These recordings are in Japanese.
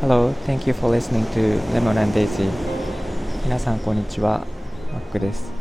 Hello, thank you for listening to Lemon and Daisy. 皆さんこんにちはマックです。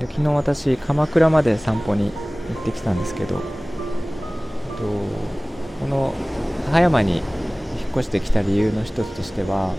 で昨日私鎌倉まで散歩に行ってきたんですけどとこの葉山に引っ越してきた理由の一つとしては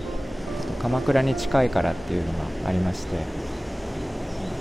鎌倉に近いからっていうのがありまして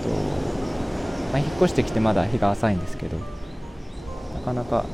と、あ、引っ越してきてまだ日が浅いんですけどなかなか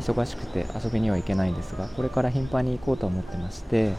忙しくて遊びには行けないんですがこれから頻繁に行こうと思ってましてで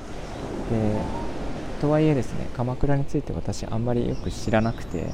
とはいえですね鎌倉について私あんまりよく知らなくて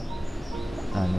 あのー、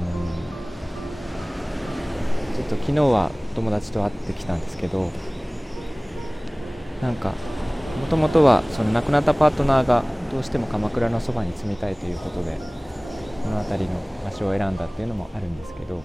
ちょっと昨日は友達と会ってきたんですけどなんかもともとはその亡くなったパートナーがどうしても鎌倉のそばに住みたいということでこの辺りの場所を選んだっていうのもあるんですけど、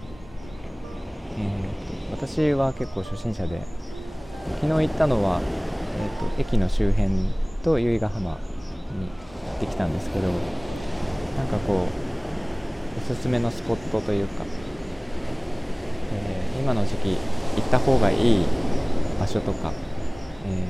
えー、私は結構初心者で昨日行ったのは、えーと、駅の周辺と由比ヶ浜に行ってきたんですけどなんかこうおすすめのスポットというか、えー、今の時期行った方がいい場所とか、え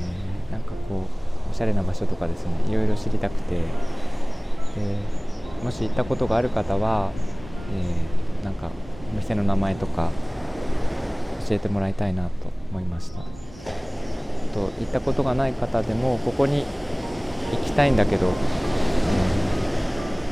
ー、なんかこうおしゃれな場所とかですねいろいろ知りたくてでもし行ったことがある方は、えー、なんかお店の名前とか教えてもらいたいなと思いました。と行ったことがない方でもここに行きたいんだけど、えー、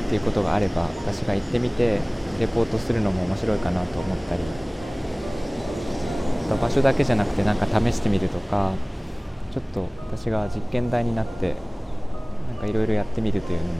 っていうことがあれば私が行ってみてレポートするのも面白いかなと思ったり場所だけじゃなくてなんか試してみるとかちょっと私が実験台になってなんかいろいろやってみるというのもや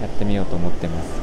やってみようと思ってます。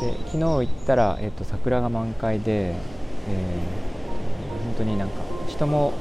で昨日行ったら、えーと、桜が満開で、えー、本当になんか人も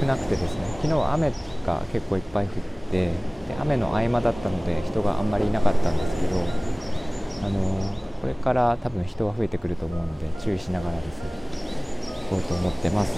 少なくてですね。昨日雨が結構いっぱい降ってで雨の合間だったので人があんまりいなかったんですけどあのこれから多分人は増えてくると思うので注意しながらですね行こうと思ってます。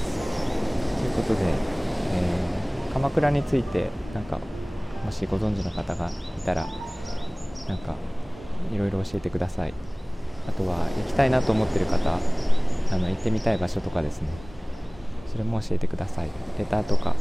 ということで、えー、鎌倉についてなんかもしご存知の方がいたらなんかいろいろ教えてください。あとは行きたいなと思ってる方あの行ってみたい場所とかですね。それも教えてください。レターとか、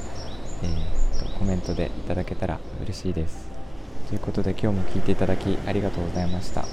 えーと、とコメントでいただけたら嬉しいです。ということで今日も聞いていただきありがとうございました、え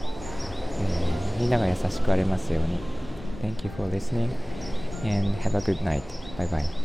ー、みんなが優しくありますように。Thank you for listening and have a good night. Bye bye.